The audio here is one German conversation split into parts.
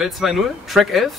Welt 2.0, Track 11,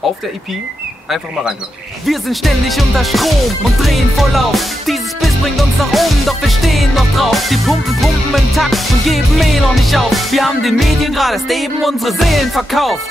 auf der EP. Einfach mal reinhören. Wir sind ständig unter Strom und drehen voll auf. Dieses Biss bringt uns nach oben, doch wir stehen noch drauf. Die Pumpen pumpen im Takt und geben eh noch nicht auf. Wir haben den Medien gerade erst eben unsere Seelen verkauft.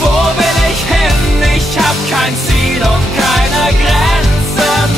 Wo will ich hin? Ich hab kein Ziel und keine Grenzen.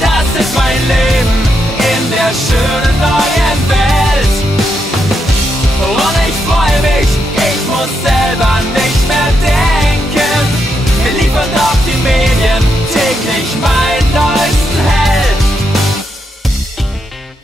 Das ist mein Leben in der schönen neuen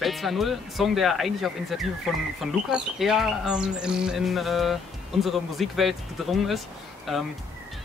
Welt 2.0, ein Song, der eigentlich auf Initiative von, von Lukas eher ähm, in, in äh, unsere Musikwelt gedrungen ist. Ähm,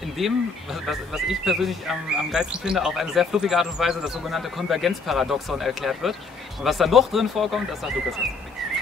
in dem, was, was ich persönlich am, am geilsten finde, auf eine sehr fluffige Art und Weise das sogenannte Konvergenzparadoxon erklärt wird. Und was da noch drin vorkommt, das sagt Lukas jetzt.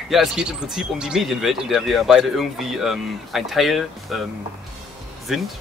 Ja, es geht im Prinzip um die Medienwelt, in der wir beide irgendwie ähm, ein Teil ähm, sind.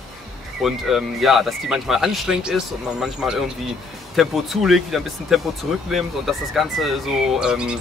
Und ähm, ja, dass die manchmal anstrengend ist und man manchmal irgendwie Tempo zulegt, wieder ein bisschen Tempo zurücknimmt und dass das Ganze so, ähm,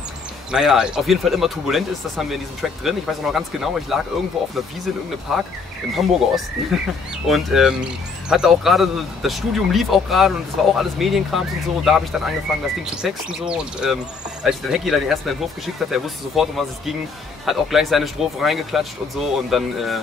naja, auf jeden Fall immer turbulent ist, das haben wir in diesem Track drin. Ich weiß auch noch ganz genau, ich lag irgendwo auf einer Wiese in irgendeinem Park im Hamburger Osten und ähm, hatte auch gerade, so, das Studium lief auch gerade und es war auch alles Medienkrams und so. Da habe ich dann angefangen, das Ding zu texten so und ähm, als ich den Hecki dann den ersten Entwurf geschickt hat, der wusste sofort, um was es ging, hat auch gleich seine Strophe reingeklatscht und so und dann äh,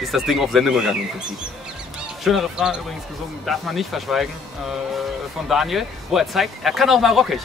ist das Ding auf Sendung gegangen im Prinzip. Schöner Refrain übrigens gesungen, darf man nicht verschweigen, äh, von Daniel, wo er zeigt, er kann auch mal rockig.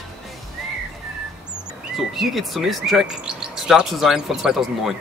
So, hier geht's zum nächsten Track, Start to Sein von 2009.